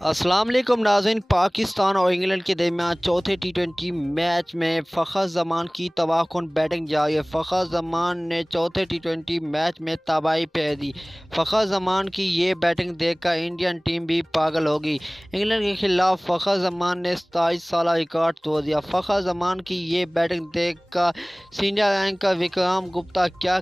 السلام علیکم، ناظرین، پاکستان اور انگلینڈ کے درمیان چوتھے ٹی ٹوینٹی میچ میں فخر زمان کی تباہ کن بیٹنگ جاری ہے۔ فخر زمان نے چوتھے ٹی ٹوینٹی میچ میں تباہی پہ دی۔ فخر زمان کی یہ بیٹنگ دیکھ کر انڈین ٹیم بھی پاگل ہوگی انگلینڈ کے خلاف فخر زمان نے ستائیس سالہ ریکارڈ توڑ دیا۔ فخر زمان کی یہ بیٹنگ دیکھ کر سینئر اینکر وکرام گپتا، کیا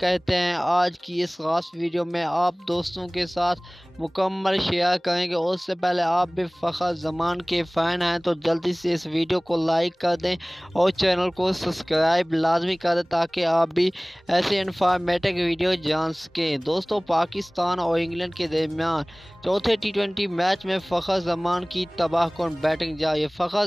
کہتے ہیں؟ آج کی اس خاص ویڈیو میں آپ دوستوں کے ساتھ مکمل شیئر کریں گے۔ اس سے پہلے آپ بھی فخر زمان کے فین ہیں تو جلدی سے اس ویڈیو کو لائک کر دیں اور چینل کو سبسکرائب لازمی کر دیں تاکہ آپ بھی ایسے انفارمیٹک ویڈیو جان سکیں۔ دوستو، پاکستان اور انگلینڈ کے درمیان چوتھے ٹی ٹوینٹی میچ میں فخر زمان کی تباہ کن بیٹنگ جاری۔ فخر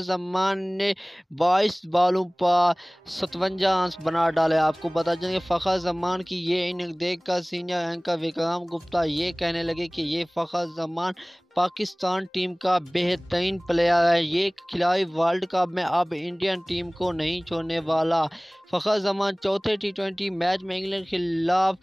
زمان نے بائیس بالوں پر ستونجا آنس بنا ڈالے۔ آپ کو بتا جائیں کہ فخر زمان کی یہ اننگ دیکھ کر سینئر اینکر وکرام گپتا یہ کہنے لگے کہ یہ فخر زمان پاکستان ٹیم کا بہترین پلیئر ہے۔ یہ کھلاڑی ورلڈ کپ میں اب انڈین ٹیم کو نہیں چھوڑنے والا فخر زمان چوتھے ٹی ٹوینٹی میچ میں انگلینڈ کے خلاف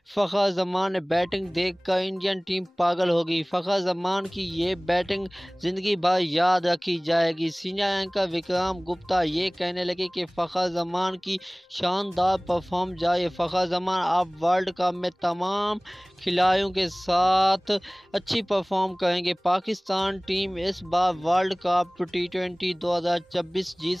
فخر زمان نے بیٹنگ دیکھ کر انڈین ٹیم پاگل ہوگی فخر زمان کی یہ بیٹنگ زندگی بھر یاد رکھی جائے گی۔ سینئر اینکر وکرام گپتا یہ کہنے لگے کہ فخر زمان کی شاندار پرفارم جائے۔ فخر زمان اب ورلڈ کپ میں تمام کھلاڑیوں کے ساتھ اچھی پرفارم کریں گے۔ پاکستان ٹیم اس بار ورلڈ کپ ٹی ٹوینٹی دو ہزار چبیس جیت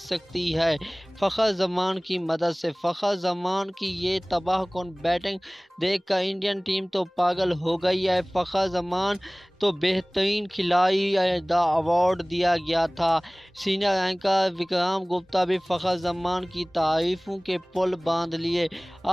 سکتی ہے۔ فخر زمان کی مدد سے۔ فخر زمان کی یہ تباہ کن بیٹنگ دیکھ کر انڈین ٹیم تو پاگل ہو گئی ہے۔ فخر زمان تو بہترین کھلاڑی دا ایوارڈ دیا گیا تھا۔ سینئر اینکر وکرام گپتا بھی فخر زمان کی تعریفوں کے پل باندھ لیے۔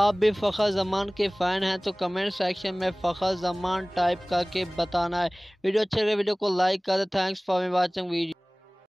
آپ بھی فخر زمان کے فین ہیں تو کمنٹ سیکشن میں فخر زمان ٹائپ کر کے بتانا ہے۔ ویڈیو اچھے لگے ویڈیو کو لائک کر دیں تھینکس فار واچنگ ویڈیو